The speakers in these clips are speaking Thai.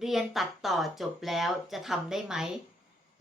เรียนตัดต่อจบแล้วจะทำได้ไหม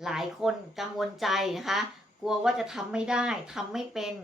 หลายคนกังวลใจนะคะ กลัวว่าจะทำไม่ได้ทำไม่เป็น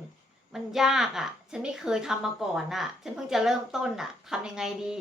มันยากอะ่ะ ฉันไม่เคยทำมาก่อนอะ ฉันเพิ่งจะเริ่มต้นอะทำยังไงดี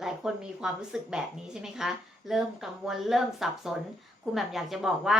หลายคนมีความรู้สึกแบบนี้ใช่ไหมคะ เริ่มกังวลเริ่มสับสน คุณแหม่มอยากจะบอกว่า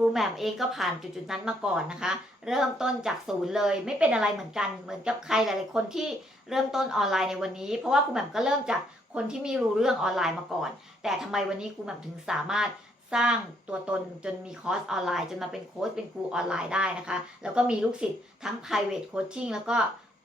รูแหม่มเองก็ผ่านจุดๆนั้นมาก่อนนะคะ เริ่มต้นจากศูนย์เลย ไม่เป็นอะไรเหมือนกันเหมือนกับใครหลายๆคนที่เริ่มต้นออนไลน์ในวันนี้ เพราะว่าครูแหม่มก็เริ่มจากคนที่ไม่รู้เรื่องออนไลน์มาก่อน แต่ทำไมวันนี้ครูแหม่มถึงสามารถสร้างตัวตนจนมีคอร์สออนไลน์ จนมาเป็นโค้ชเป็นครูออนไลน์ได้นะคะ แล้วก็มีลูกศิษย์ทั้ง private coaching แล้วก็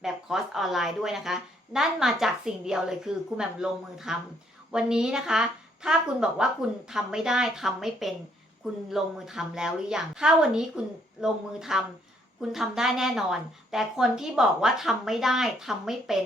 แบบคอร์สออนไลน์ด้วยนะคะ นั่นมาจากสิ่งเดียวเลยคือครูแหม่มลงมือทำวันนี้นะคะ ถ้าคุณบอกว่าคุณทำไม่ได้ทำไม่เป็น คุณลงมือทำแล้วหรือยังถ้าวันนี้คุณลงมือทำคุณทำได้แน่นอน แต่คนที่บอกว่าทำไม่ได้ทำไม่เป็น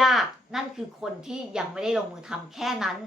ยากนั่นคือคนที่ยังไม่ได้ลงมือทำแค่นั้น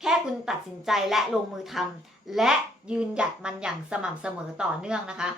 แค่คุณตัดสินใจและลงมือทำและยืนหยัดมันอย่างสม่ำเสมอต่อเนื่องนะคะ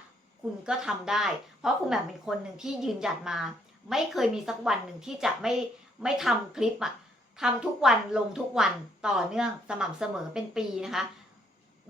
คุณก็ทำได้ เพราะคุณแบบเป็นคนหนึ่งที่ยืนหยัดมา ไม่เคยมีสักวันหนึ่งที่จะไม่ไม่ทำคลิปอะทำทุกวันลงทุกวันต่อเนื่องสม่ำเสมอเป็นปีนะคะ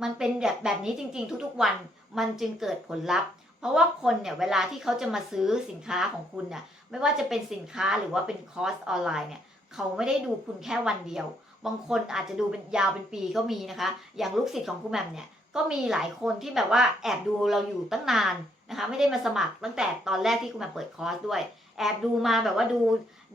มันเป็นแบบแบบนี้จริง ๆ ทุกๆวันมันจึงเกิดผลลัพธ์ เพราะว่าคนเนี่ยเวลาที่เขาจะมาซื้อสินค้าของคุณเนี่ยไม่ว่าจะเป็นสินค้าหรือว่าเป็นคอร์สออนไลน์เนี่ยเขาไม่ได้ดูคุณแค่วันเดียว บางคนอาจจะดูเป็นยาวเป็นปีก็มีนะคะ อย่างลูกศิษย์ของครูแหม่มเนี่ยก็มีหลายคนที่แบบว่าแอบดูเราอยู่ตั้งนาน นะคะไม่ได้มาสมัครตั้งแต่ตอนแรกที่ครูแม่เปิดคอร์สด้วย แอบดูมาแบบว่าดู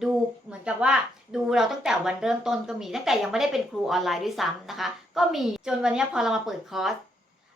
ดูเหมือนกับว่าดูเราตั้งแต่วันเริ่มต้นก็มีตั้งแต่ยังไม่ได้เป็นครูออนไลน์ด้วยซ้ำนะคะ ก็มีจนวันนี้พอเรามาเปิดคอร์ส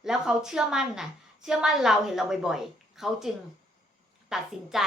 แล้วเขาเชื่อมั่นนะเชื่อมั่นเราเห็นเราบ่อยๆเขาจึงตัดสินใจ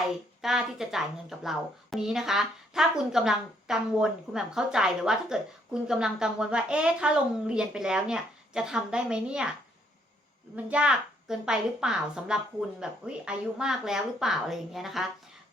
กล้าที่จะจ่ายเงินกับเราวันนี้นะคะ ถ้าคุณกำลังกังวลคุณแบบเข้าใจหรือว่าถ้าเกิดคุณกำลังกังวลว่า เอ๊ะถ้าลงเรียนไปแล้วเนี่ย จะทำได้ไหมเนี่ย มันยาก เกินไปหรือเปล่าสำหรับคุณแบบอุ้ยอายุมากแล้วหรือเปล่าอะไรอย่างเงี้ยนะคะ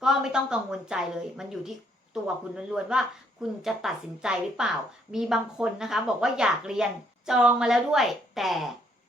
ก็ไม่ต้องกังวลใจเลย มันอยู่ที่ตัวคุณล้วนๆว่า คุณจะตัดสินใจหรือเปล่า มีบางคนนะคะ บอกว่าอยากเรียนจองมาแล้วด้วย แต่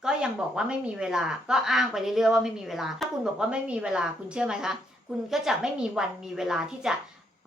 ก็ยังบอกว่าไม่มีเวลา ก็อ้างไปเรื่อยๆว่าไม่มีเวลา ถ้าคุณบอกว่าไม่มีเวลาคุณเชื่อไหมคะ คุณก็จะไม่มีวันมีเวลาที่จะ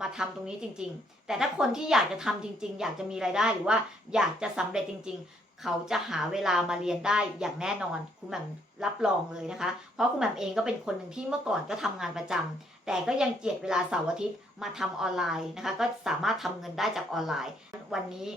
มาทำตรงนี้จริง ๆ แต่ถ้าคนที่อยากจะทำจริง ๆ อยากจะมีรายได้หรือว่าอยากจะสำเร็จจริง ๆ เขาจะหาเวลามาเรียนได้อย่างแน่นอนคุณแหม่มรับรองเลยนะคะ เพราะคุณแหม่มเองก็เป็นคนหนึ่งที่เมื่อก่อนก็ทำงานประจำแต่ก็ยังเจียดเวลาเสาร์อาทิตย์มาทำออนไลน์นะคะ ก็สามารถทำเงินได้จากออนไลน์ วันนี้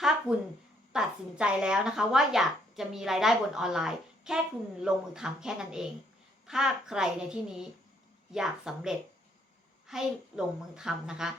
ถ้าคุณตัดสินใจแล้วนะคะ ว่าอยากจะมีรายได้บนออนไลน์ แค่คุณลงมือทำแค่นั้นเอง ถ้าใครในที่นี้อยากสำเร็จ ให้ลงมือทำนะคะ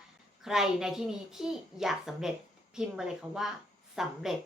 ใครในที่นี้ที่อยากสำเร็จพิมพ์มาเลยค่ะว่าสำเร็จ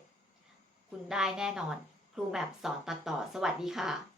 คุณได้แน่นอน ครูแบบสอนตัดต่อสวัสดีค่ะ